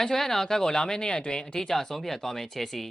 န်ချိုရဲ့အနာဂတ်ကိုလာမယ့်နှစ်ရက်အတွင်းအထူးကျဆုံးဖြတ်သွားမယ်ချယ်ဆီ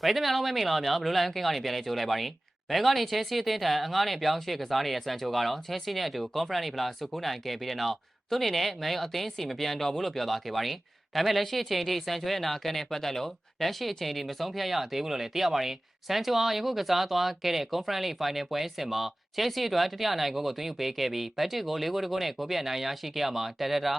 ပရိသတ်များလုံးပဲမင်္ဂလာပါများဘလူးလိုင်းကင်းကနေပြန်လဲကြိုးလိုက်ပါရင်ဘဲကနေချယ်ဆီအသင်းထံအငှားနဲ့ပြောင်းရွှေ့ကစားနေတဲ့ဆန်ချိုကတော့ချယ်ဆီနဲ့အတူ Conference League ဖလားစုခုနိုင်ခဲ့ပြီးတဲ့နောက်သူ့အနေနဲ့မန်ယူအသင်းစီမပြန်တော်ဘူးလို့ပြောသွားခဲ့ပါတယ်ဒါပေမဲ့လက်ရှိအချိန်ထိဆန်ချိုရဲ့အနာဂတ်နဲ့ပတ်သက်လို့လက်ရှိအချိန်ထိမဆုံးဖြတ်ရသေးဘူးလို့လည်းသိရပါတယ်ဆန်ချိုဟာယခုကစားသွားခဲ့တဲ့ Conference League Final ပွဲစဉ်မှာချယ်ဆီအတွက်တတိယနိုင်ဂိုးကိုသွင်းယူပေးခဲ့ပြီးဘတ်တစ်ကို၄ဂိုးတကိုးနဲ့ဂိုးပြတ်နိုင်ရရှိခဲ့ရမှာတရတာ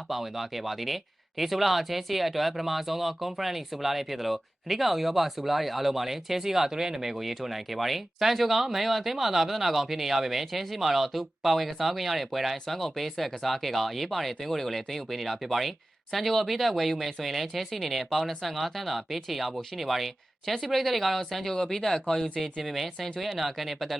ပါဝင်သွားခဲ့ပါသေးတယ် ဒီဆူပလာဟာချယ်ဆီအတွက်ပထမဆုံးသော Conference League ဆူပလာလေးဖြစ်တယ်လို့အဓိကဥရောပဆူပလာတွေအားလုံးမှာလည်းချယ်ဆီကသူတို့ရဲ့နာမည်ကိုရေးထိုးနိုင်ခဲ့ပါတယ်။ဆန်ချိုကမန်ယူအသင်းမှာသာပြဿနာကောင်ဖြစ်နေရပေမဲ့ချယ်ဆီမှာတော့သူပါဝင်ကစားခွင့်ရတဲ့ပွဲတိုင်းစွမ်းကုန်ပေးဆက်ကစားခဲ့ကအရေးပါတဲ့သွင်းကိုတွေကိုလည်းသွင်းယူပေးနေတာဖြစ်ပါတယ်။ဆန်ချိုကပြီးသက်ဝယ်ယူမယ်ဆိုရင်လည်းချယ်ဆီအနေနဲ့ပေါင်25သန်းသာပေးချေရဖို့ရှိနေပါတယ်။ချယ်ဆီပရိသတ်တွေကတော့ဆန်ချိုကိုပြီးသက်ခေါ်ယူစေခြင်းပေမဲ့ဆန်ချိုရဲ့အနာဂတ်နဲ့ပတ်သက်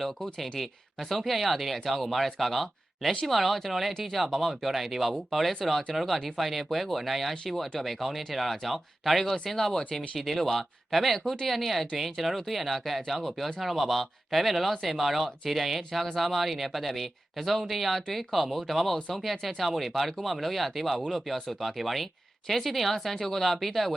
လို့အခုချိန်ထိမဆုံးဖြတ်ရသေးတဲ့အကြောင်းကိုမာရက်စ်ကက လက်ရှိမှာတော့ကျွန်တော်လည်းအထူးကြောင့်ဘာမှမပြောနိုင်သေးပါဘူး။ဘာလို့လဲဆိုတော့ကျွန်တော်တို့ကဒီ final ပွဲကိုအနိုင်ရရှိဖို့အတွက်ပဲခေါင်းနှင်းထည့်ထားတာကြောင့်ဒါတွေကိုစဉ်းစားဖို့အချိန်မရှိသေးလို့ပါ။ဒါပေမဲ့အခုတရက်နှစ်ရက်အတွင်းကျွန်တော်တို့သူ့ရဲ့အနာဂတ်အကြောင်းကိုပြောချတော့မှာပါ။ဒါပေမဲ့လောလောဆယ်မှာတော့ဂျေဒန်ရဲ့တခြားကစားသမားတွေနဲ့ပတ်သက်ပြီးတစုံတရာတွေးခေါ်မှုဒါမှမဟုတ်ဆုံးဖြတ်ချက်ချမှုတွေဘာတစ်ခုမှမလုပ်ရသေးပါဘူးလို့ပြောဆိုသွားခဲ့ပါတယ်။ ချဲစီတင်ဟာဆန်ချိုကိုသာပြီးသက်ဝ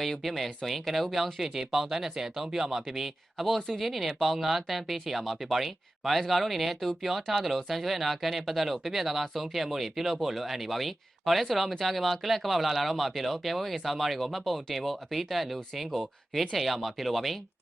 ယ်ယူပြစ်မယ်ဆိုရင်ကနအူးပြောင်းရွှေ့ချေပေါင်တန်း30အသုံးပြုရမှာဖြစ်ပြီးအပေါ်စုချင်းအနေနဲ့ပေါင်9တန်းပေးချေရမှာဖြစ်ပါတယ်။မိုင်းစကာတို့အနေနဲ့သူပြောထားသလိုဆန်ချိုရဲ့အနာဂတ်နဲ့ပတ်သက်လို့ပြပြသားသားဆုံးဖြတ်မှုတွေပြုလုပ်ဖို့လိုအပ်နေပါပြီ။ဘာလဲဆိုတော့မကြခင်မှာကလပ်ကမ္ဘာလာလာတော့မှာဖြစ်လို့ပြန်ပွဲဝင်ကစားသမားတွေကိုမှတ်ပုံတင်ဖို့အပိသက်လူစင်းကိုရွေးချယ်ရမှာဖြစ်လို့ပါပဲ။